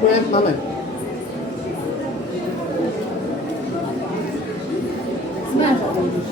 Projekt mamy.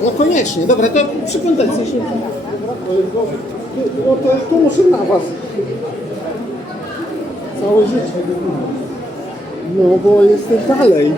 No koniecznie, dobra, to przypamiętaj się. No to muszę na was. Całe życie. No bo jestem dalej.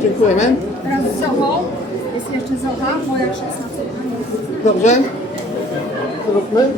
Dziękujemy. Teraz z Zochą. Jest jeszcze Zocha, moja krzesna. Dobrze? Zróbmy.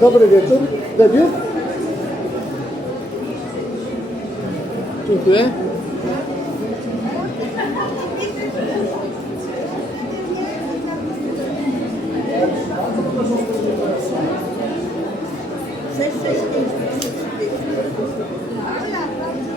Dobry wieczór. Debiut? Çok iyi.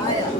Ayağım.